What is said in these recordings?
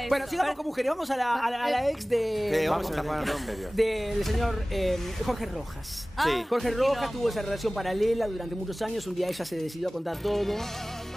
eso. Bueno, sigamos con mujeres. Vamos a la, a la- a la ex de, Eh, vamos Vamos a a poner poner en serio. del señor eh, Jorge Rojas. Ah, Sí. Jorge Rojas tuvo esa relación paralela durante muchos años. Un día ella se decidió a contar todo.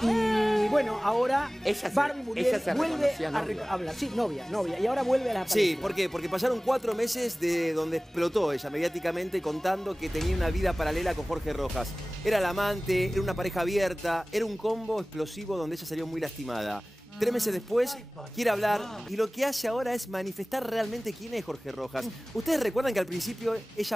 Y bueno, ahora Ella se- Barbie Muriel ella se vuelve a hablar. Sí, novia, novia. Y ahora vuelve a la Sí. ¿por qué? Porque pasaron cuatro meses de donde explotó ella mediáticamente contando que tenía una vida paralela con Jorge Rojas. Era la amante, era una pareja abierta, era un combo explosivo donde ella salió muy lastimada. Tres meses después quiere hablar y lo que hace ahora es manifestar realmente quién es Jorge Rojas. Ustedes recuerdan que al principio ella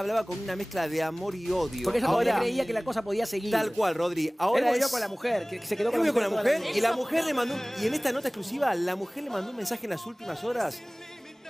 hablaba con una mezcla de amor y odio. Porque ella ahora, creía que la cosa podía seguir. tal cual, Rodri. Él Ahora volvió es- con la mujer, que se quedó Él con la volvió con la mujer y la mujer le mandó, y en esta nota exclusiva, la mujer le mandó un mensaje en las últimas horas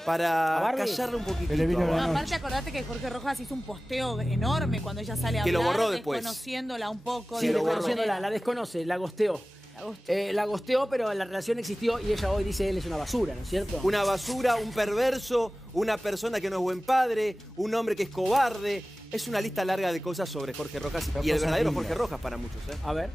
¿A para callarle un poquito. La No, aparte, acordate que Jorge Rojas hizo un posteo enorme cuando ella sale a Que lo hablar, borró después. desconociéndola un poco. Sí, de lo borró. desconociéndola, manera. la desconoce, la gosteó. La gosteó. Eh, la gosteó, pero la relación existió y ella hoy dice él es una basura, ¿no es cierto? Una basura, un perverso, una persona que no es buen padre, un hombre que es cobarde. Es una lista larga de cosas sobre Jorge Rojas Pero y el verdadero lindas. Jorge Rojas para muchos. ¿eh? A ver.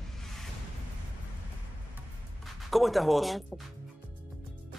¿Cómo estás vos?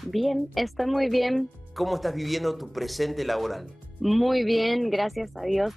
Bien, estoy muy bien, ¿Cómo estás viviendo tu presente laboral? muy bien, gracias a Dios.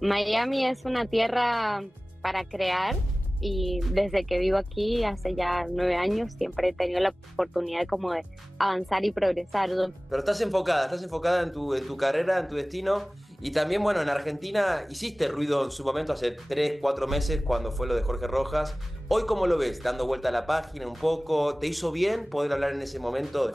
Miami es una tierra para crear y desde que vivo aquí hace ya nueve años siempre he tenido la oportunidad como de avanzar y progresar. Pero estás enfocada, estás enfocada en tu, en tu carrera, en tu destino. Y también, bueno, en Argentina hiciste ruido en su momento hace tres, cuatro meses cuando fue lo de Jorge Rojas. Hoy, ¿cómo lo ves? Dando vuelta a la página un poco. ¿Te hizo bien poder hablar en ese momento de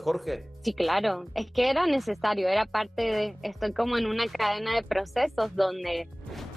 Jorge? Sí, claro, es que era necesario, era parte de, estoy como en una cadena de procesos donde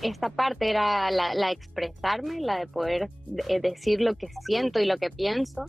esta parte era la, expresarme, la de poder eh, decir lo que siento y lo que pienso,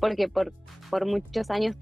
porque por, por muchos años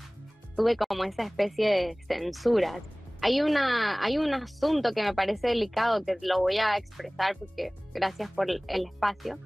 tuve como esa especie de censura. Hay, una, hay un asunto que me parece delicado que lo voy a expresar porque gracias por el espacio.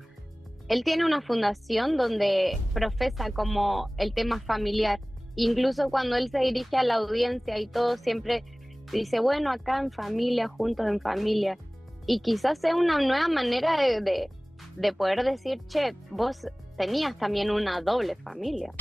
Él tiene una fundación donde profesa como el tema familiar incluso cuando él se dirige a la audiencia y todo siempre dice, bueno, acá en familia, juntos en familia. Y quizás sea una nueva manera de, de- de poder decir, che, vos tenías también una doble familia.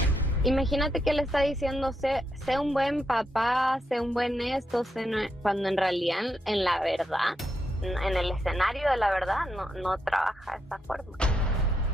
Imagínate que él está diciendo, sé, sé un buen papá, sé un buen esto, sé no- cuando en realidad, en, la verdad, en el escenario de la verdad, no, no trabaja de esa forma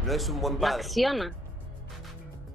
No es un buen no padre. acciona.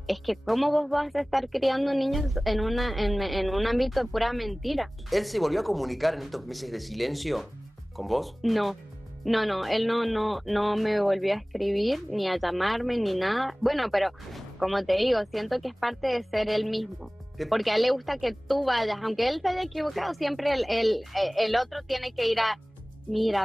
Es que cómo vos vas a estar criando niños en, una, en, en un ámbito de pura mentira. ¿Él se volvió a comunicar en estos meses de silencio con vos? No, no, no, él no, no, no me volvió a escribir, ni a llamarme, ni nada. Bueno, pero como te digo, siento que es parte de ser él mismo. Porque a él le gusta que tú vayas, aunque él se haya equivocado, siempre el, el, el otro tiene que ir a, mira,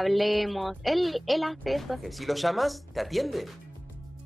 hablemos. Él, él hace eso Que si lo llamas, ¿te atiende?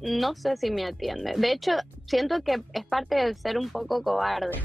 no sé si me atiende. De hecho, siento que es parte del ser un poco cobarde.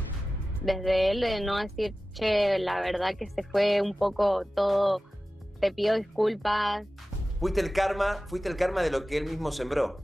Desde él de no decir, che, la verdad que se fue un poco todo, te pido disculpas, Fuiste el karma, fuiste el karma de lo que él mismo sembró.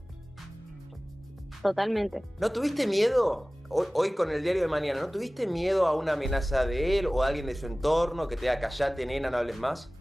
totalmente. ¿No tuviste miedo? Hoy, hoy con el diario de mañana, ¿no tuviste miedo a una amenaza de él o de alguien de su entorno que te diga callate, nena, no hables más?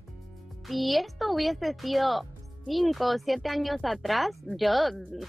Si esto hubiese sido cinco o siete años atrás, yo,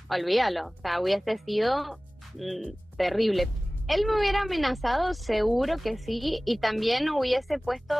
olvídalo, o sea, hubiese sido mm, terrible. Él me hubiera amenazado, seguro que sí, y también hubiese puesto,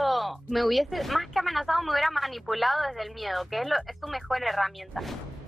me hubiese, más que amenazado, me hubiera manipulado desde el miedo, que es, lo, es su mejor herramienta.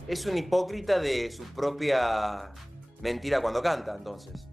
Es un hipócrita de su propia mentira cuando canta, entonces.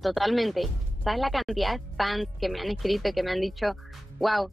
Totalmente. ¿Sabes la cantidad de fans que me han escrito y que me han dicho, wow,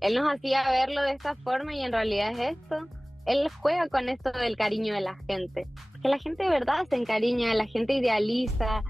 él nos hacía verlo de esta forma y en realidad es esto? Él juega con esto del cariño de la gente. Que la gente de verdad se encariña, la gente idealiza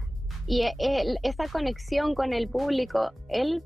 y e- él- esa conexión con el público, él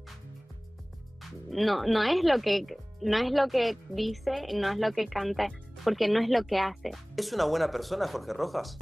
no, no es lo que no es lo que dice, no es lo que canta, porque no es lo que hace. ¿Es una buena persona Jorge Rojas?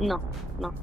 No, no.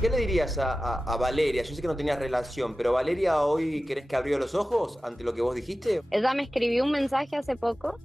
¿Qué le dirías a, a- a Valeria? Yo sé que no tenías relación, pero Valeria hoy crees que abrió los ojos ante lo que vos dijiste. Ella me escribió un mensaje hace poco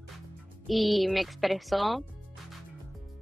y me expresó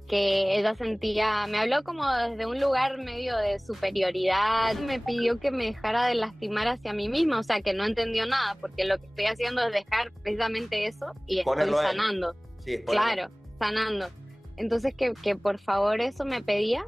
que ella sentía, me habló como desde un lugar medio de superioridad, me pidió que me dejara de lastimar hacia mí misma, o sea que no entendió nada, porque lo que estoy haciendo es dejar precisamente eso y estoy Ponerlo él. sanando, Sí, claro, sanando. Entonces que, que por favor eso me pedía,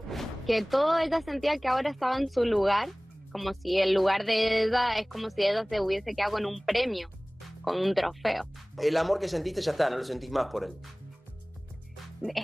que todo ella sentía que ahora estaba en su lugar como si el lugar de ella es como si ella se hubiese quedado con un premio, con un trofeo. El amor que sentiste ya está, no lo sentís más por él.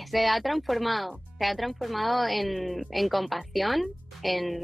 Se ha transformado, se ha transformado en, en compasión, en,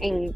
en,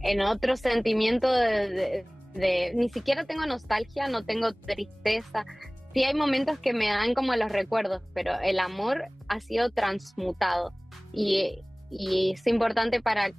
en otro sentimiento de, de- de- Ni siquiera tengo nostalgia, no tengo tristeza. Sí hay momentos que me dan como los recuerdos, pero el amor ha sido transmutado y, y es importante para,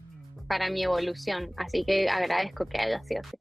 para mi evolución, así que agradezco que haya sido así.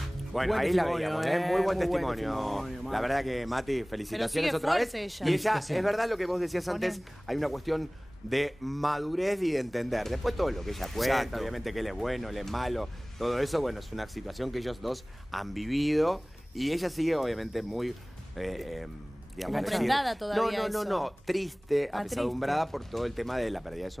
Bueno, Buen ahí la veíamos, ¿eh? eh, muy buen muy buen testimonio. la verdad que, Mati, felicitaciones otra vez. ella. Y ella, es verdad lo que vos decías antes, hay una cuestión de madurez y de entender. Después todo lo que ella cuenta, Exacto. obviamente que él es bueno, él es malo, todo eso, bueno, es una situación que ellos dos han vivido y ella sigue obviamente muy... eh, eh, digamos, Como decir- prendada todavía No, no, no, no, triste, Ah, apesadumbrada por todo el tema de la pérdida de su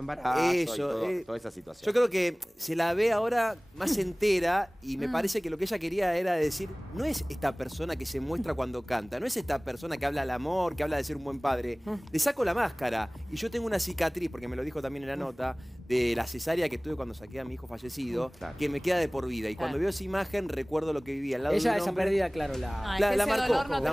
embarazo y Eso, todo- eh, toda esa situación. Yo creo que se la ve ahora más entera y me Mm. parece que lo que ella quería era decir, no es esta persona que se muestra cuando canta, no es esta persona que habla del amor, que habla de ser un buen padre. Le saco la máscara y yo tengo una cicatriz, porque me lo dijo también en la nota, de la cesárea que tuve cuando saqué a mi hijo fallecido, Claro. que me queda de por vida. Y cuando Claro. veo esa imagen recuerdo lo que vivía al lado de Ella un esa hombre. pérdida, claro, la... Ay, La, que la ese marcó, no la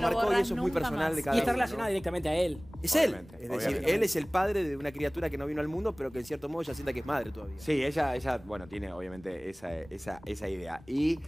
marcó y eso es muy personal más. de cada y está uno, ¿no? relacionada directamente a él. Es él, es decir, obviamente. él es el padre de una criatura que no vino al mundo, pero que en cierto modo ya sienta que es madre todavía. Sí, ella, ella, bueno, tiene obviamente esa, esa, esa idea. Y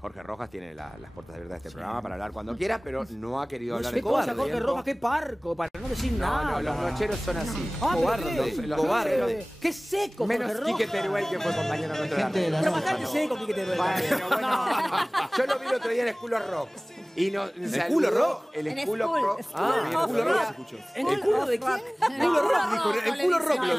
Jorge Rojas tiene la- las puertas abiertas de este programa para hablar cuando quiera, pero no ha querido No hablar de ¿Qué un cosa, cobarde, Jorge. Rojas? Qué parco, para no decir No, nada. no, los nocheros son así. Ah, pero Cobarde, qué- los- los cobarde. nocheros. Qué seco, Menos Jorge Quique Rojas. Teruel, que fue compañero nuestro de la la Pero bastante seco, Quique Teruel. Bueno, bueno, yo lo vi el otro día en School of Rock. Y no, ¿El of Rock? El En of School, Rock. School Ah, el el culo rock escuchó. ¿En el culo de quién? Culo rock, dijo, el culo rock lo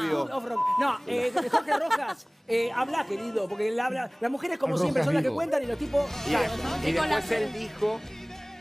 vio. Rock. No, eh, Jorge Rojas, eh, habla, querido, porque él habla. Las mujeres, como siempre, son las que cuentan y los tipos. Y, Claro. y Y después él dijo,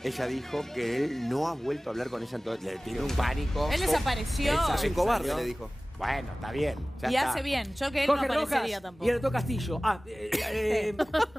ella dijo que él no ha vuelto a hablar con ella, entonces le tiene un pánico. Él desapareció. Es un cobarde, le dijo. Bueno, está bien. ya Y está. hace bien. Yo que él Jorge no aparecería y tampoco. el doctor Castillo. Ah, eh, eh,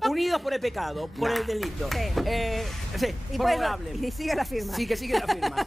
unidos por el pecado, por el delito. Sí. Eh, sí, Y, por y sigue la firma. Sí, que sigue la firma.